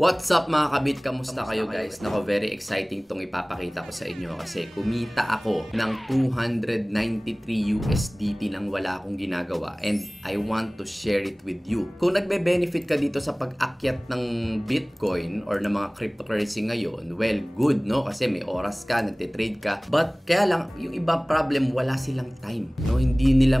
What's up mga kabit? Kamusta, kayo guys? Nako, very exciting tong ipapakita ko sa inyo kasi kumita ako ng 293 USDT nang wala akong ginagawa and I want to share it with you. Kung nagbe-benefit ka dito sa pag-akyat ng Bitcoin or ng mga cryptocurrency ngayon, well, good, no? Kasi may oras ka, nagte-trade ka. But kaya lang, yung iba problem, wala silang time, no? Hindi nila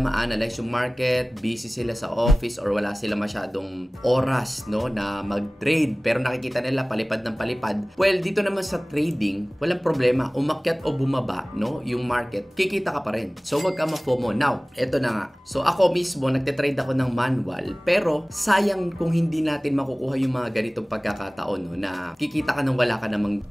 ma-analyze yung market, busy sila sa office or wala sila masyadong oras, no? Na mag-trade. Pero nakikita nila palipad ng palipad. Well, dito naman sa trading, walang problema. Umakyat o bumaba, no, yung market, kikita ka pa rin. So, wag ka ma-FOMO. Now, eto na nga. So, ako mismo, nagte-trade ako ng manual, pero sayang kung hindi natin makukuha yung mga ganitong pagkakataon, no, na kikita ka nang wala ka namang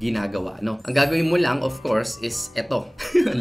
ginagawa, no. Ang gagawin mo lang, of course, is eto.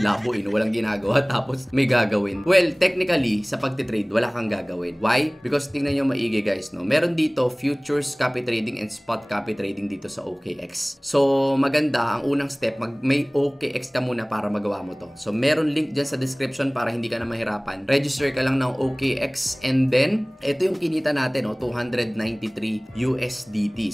Labo, eh, no? walang ginagawa, tapos may gagawin. Well, technically, sa pagte-trade, wala kang gagawin. Why? Because tingnan nyo maigi, guys, no. Meron dito futures, copy trading, and spot copy trading dito sa OKX. So, maganda, ang unang step, mag, may OKX ka muna para magawa mo to. So, meron link dyan sa description para hindi ka na mahirapan. Register ka lang ng OKX and then, ito yung kinita natin, oh, 293 USDT.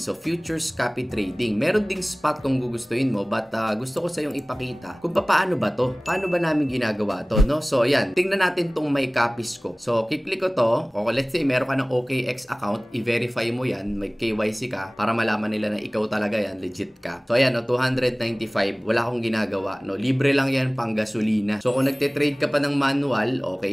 So, futures copy trading. Meron ding spot kung gugustuhin mo, but uh, gusto ko sa yung ipakita kung paano ba to? Paano ba namin ginagawa to, no? So, ayan, tingnan natin tong may copies ko. So, kiklik ko to. O, let's say, meron ka ng OKX account, i-verify mo yan, may KYC ka, para malaman nila na ikaw talaga yan, legit ka. So ayan, no, 295, wala akong ginagawa. No, libre lang yan pang gasolina. So kung nagte-trade ka pa ng manual, okay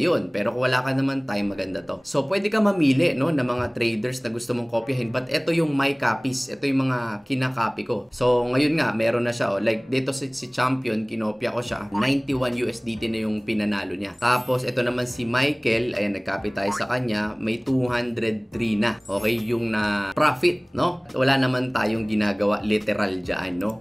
yun. Pero kung wala ka naman time, maganda to. So pwede ka mamili no, ng mga traders na gusto mong kopyahin. But ito yung my copies. Ito yung mga kinakopy ko. So ngayon nga, meron na siya. Oh. Like dito si, si Champion, kinopya ko siya. 91 USDT na yung pinanalo niya. Tapos ito naman si Michael, ayan, nagcopy tayo sa kanya. May 203 na. Okay, yung na profit, no? Wala naman tayong ginagawa literal dyan, no?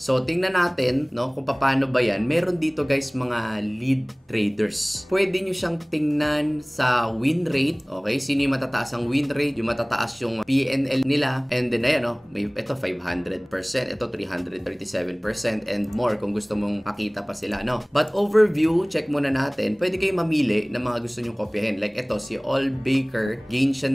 So, tingnan natin, no, kung paano ba yan. Meron dito, guys, mga lead traders. Pwede nyo siyang tingnan sa win rate, okay? Sino yung matataas ang win rate, yung matataas yung PNL nila, and then, ayan, no, may, ito 500%, ito 337%, and more kung gusto mong makita pa sila, no? But overview, check muna natin, pwede kayong mamili ng mga gusto nyo kopyahin. Like ito, si All Baker, gain siya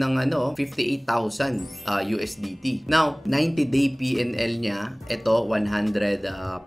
ng ano, 58,000 uh, USDT. Now, 90-day PNL niya, ito 100% uh,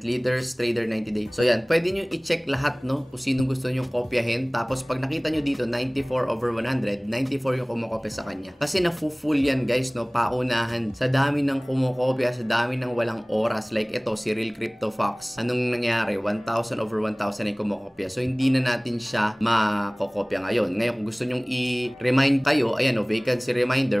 leaders, trader 90 day. So yan, pwede nyo i-check lahat no kung sino gusto nyo kopyahin. Tapos pag nakita nyo dito 94 over 100, 94 yung kumokopya sa kanya. Kasi na-full yan guys no, paunahan sa dami ng kumokopya, sa dami ng walang oras. Like ito, si Real Crypto Fox. Anong nangyari? 1,000 over 1,000 ay kumokopya. So hindi na natin siya makokopya ngayon. Ngayon kung gusto nyo i-remind kayo, ayan no, vacancy reminder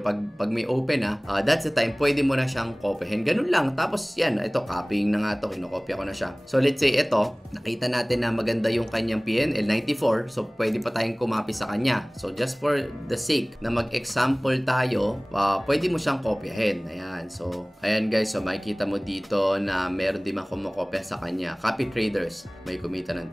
pag pag may open ha, uh, that's the time pwede mo na siyang kopyahin. Ganun lang. Tapos yan, ito copying na nga to, kinokopya ko na siya. So let's say ito, nakita natin na maganda yung kanyang PNL 94, so pwede pa tayong kumapi sa kanya. So just for the sake na mag-example tayo, uh, pwede mo siyang kopyahin. Ayan. So ayan guys, so makikita mo dito na meron din mga kumokopya sa kanya. Copy traders, may kumita ng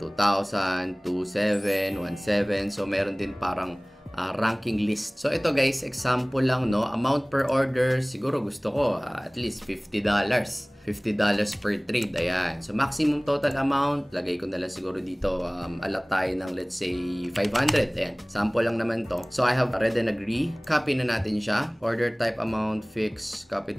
2,000, 27, 17. So meron din parang uh, ranking list. So ito guys, example lang no, amount per order, siguro gusto ko uh, at least $50. $50 per trade. Ayan. So, maximum total amount, lagay ko na lang siguro dito, um, alat tayo ng let's say 500. Ayan. Sample lang naman to. So, I have read and agree. Copy na natin siya. Order type amount, fix, copy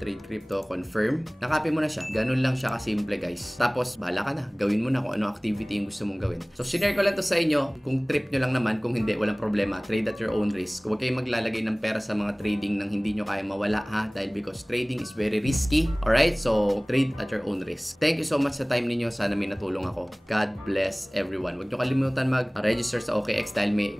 trade crypto, confirm. Nakopy mo na siya. Ganun lang siya kasimple guys. Tapos, bala ka na. Gawin mo na kung ano activity yung gusto mong gawin. So, share ko lang to sa inyo. Kung trip nyo lang naman, kung hindi, walang problema. Trade at your own risk. Huwag kayong maglalagay ng pera sa mga trading nang hindi nyo kaya mawala ha. Dahil because trading is very risky. Alright? So, trade at your own risk. Thank you so much sa time ninyo. Sana may natulong ako. God bless everyone. Huwag nyo kalimutan mag-register sa OKX dahil may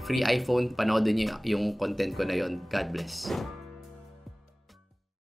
free iPhone. Panoodin nyo yung content ko na yon. God bless.